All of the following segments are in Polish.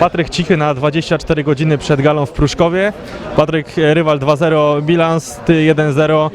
Patryk Cichy na 24 godziny przed galą w Pruszkowie. Patryk, e, rywal 2-0, bilans, ty 1-0.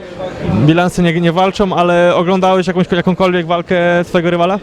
Bilansy nie, nie walczą, ale oglądałeś jakąś, jakąkolwiek walkę swojego rywala?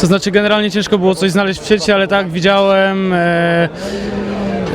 To znaczy generalnie ciężko było coś znaleźć w sieci, ale tak widziałem. E,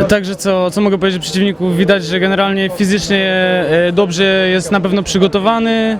Także co, co mogę powiedzieć przeciwniku? Widać, że generalnie fizycznie e, dobrze jest na pewno przygotowany.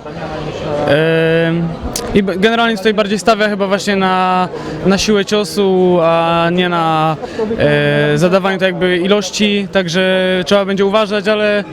I generalnie tutaj bardziej stawia chyba właśnie na, na siłę ciosu, a nie na e, zadawanie tak jakby ilości, także trzeba będzie uważać, ale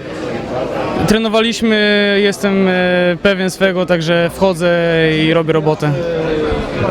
trenowaliśmy, jestem e, pewien swego, także wchodzę i robię robotę.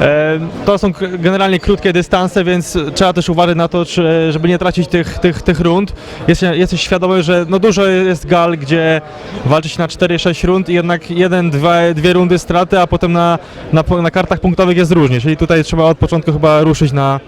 E, To są generalnie krótkie dystanse, więc trzeba też uważać na to, żeby nie tracić tych, tych, tych rund. Jest, jesteś świadomy, że no dużo jest gal, gdzie walczyć na 4-6 rund i jednak jeden, dwa, dwie rundy straty, a potem na, na, na kartach punktowych jest różnie. Czyli tutaj trzeba od początku chyba ruszyć na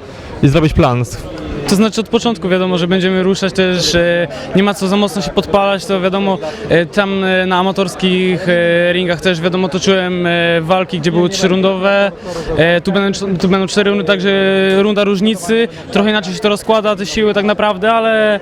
i zrobić plan. To znaczy od początku wiadomo, że będziemy ruszać też, e, nie ma co za mocno się podpalać, to wiadomo, e, tam e, na amatorskich ringach też wiadomo toczyłem walki, gdzie były trzyrundowe, tu będą, tu będą cztery rundy, także runda różnicy, trochę inaczej się to rozkłada, te siły tak naprawdę, ale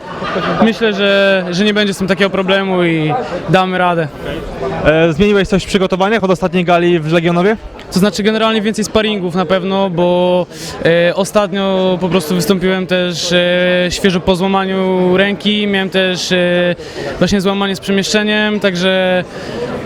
myślę, że, że nie będzie z tym takiego problemu i damy radę. Zmieniłeś coś w przygotowaniach od ostatniej gali w Legionowie? To znaczy generalnie więcej sparingów na pewno, bo ostatnio po prostu wystąpiłem też e, świeżo po złamaniu ręki, miałem też e, właśnie złamanie z przemieszczeniem, także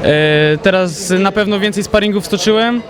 e, teraz na pewno więcej sparingów stoczyłem.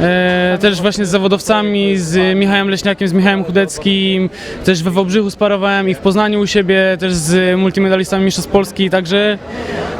E, też właśnie z zawodowcami, z Michałem Leśniakiem, z Michałem Chudeckim, też we Wałbrzychu sparowałem i w Poznaniu u siebie, też z multimedalistami Mistrzostw Polski, także,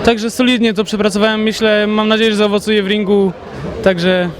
także solidnie to przepracowałem, myślę, mam nadzieję, że zaowocuje w ringu, także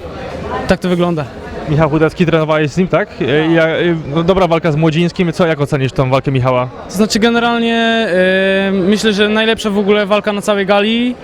tak to wygląda. Michał Chudecki trenowałeś z nim, tak? E, i ja- e, no, dobra walka z Młodzińskim. Co, jak ocenisz tą walkę Michała? To znaczy generalnie e, myślę, że najlepsza w ogóle walka na całej gali.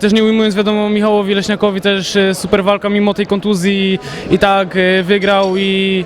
Też nie ujmując wiadomo Michałowi Leśniakowi też super walka mimo tej kontuzji i tak wygrał i,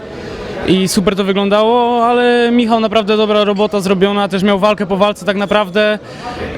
i super to wyglądało, ale Michał naprawdę dobra robota zrobiona, też miał walkę po walce tak naprawdę.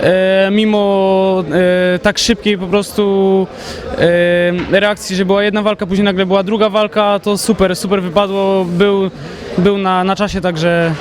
E, mimo e, tak szybkiej po prostu e, reakcji, że była jedna walka, później nagle była druga walka, to super, super wypadło, był, był na, na czasie, także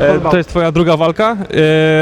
E, To jest twoja druga walka. E,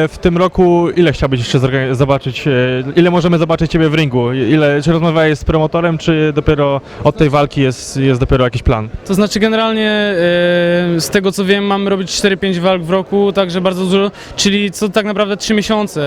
W tym roku ile chciałbyś jeszcze zorga- zobaczyć? e, Ile możemy zobaczyć ciebie w ringu? Ile, czy rozmawiałeś z promotorem, czy dopiero od tej walki jest, jest dopiero jakiś plan? To znaczy generalnie e, z tego co wiem mam robić 4-5 walk w roku, także bardzo dużo, czyli co tak naprawdę 3 miesiące,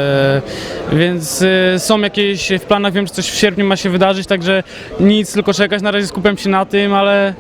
e, więc e, są jakieś w planach, wiem, że coś w sierpniu ma się wydarzyć, także nic, tylko czekać, na razie skupiam się na tym, ale,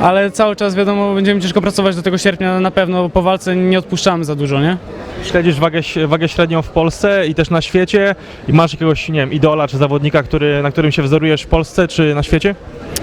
ale cały czas wiadomo, będziemy ciężko pracować do tego sierpnia na pewno, po walce nie odpuszczamy za dużo, nie? Śledzisz wagę, wagę średnią w Polsce i też na świecie? I masz jakiegoś, nie wiem, idola czy zawodnika, który, na którym się wzorujesz w Polsce czy na świecie?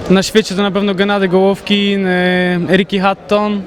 Na świecie to na pewno Gennady Gołowkin, e, Ricky Hatton.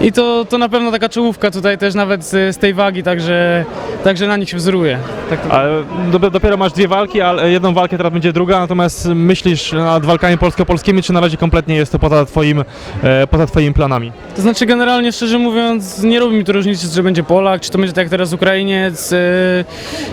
I to, to na pewno taka czołówka tutaj też nawet z, z tej wagi, także, także na nich się wzoruje. Tak to Ale do, dopiero masz dwie walki, ale jedną walkę teraz będzie druga, natomiast myślisz nad walkami polsko-polskimi, czy na razie kompletnie jest to poza twoim, e, poza twoimi planami? To znaczy generalnie szczerze mówiąc nie robi mi to różnicy, czy będzie Polak, czy to będzie tak jak teraz Ukrainiec. e,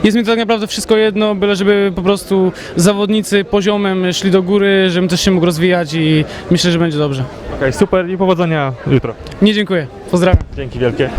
Jest mi to tak naprawdę wszystko jedno, byle żeby po prostu zawodnicy poziomem szli do góry, żebym też się mógł rozwijać i myślę, że będzie dobrze. Okej, super i powodzenia jutro. Nie dziękuję. Pozdrawiam. Dzięki wielkie.